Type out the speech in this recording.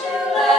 you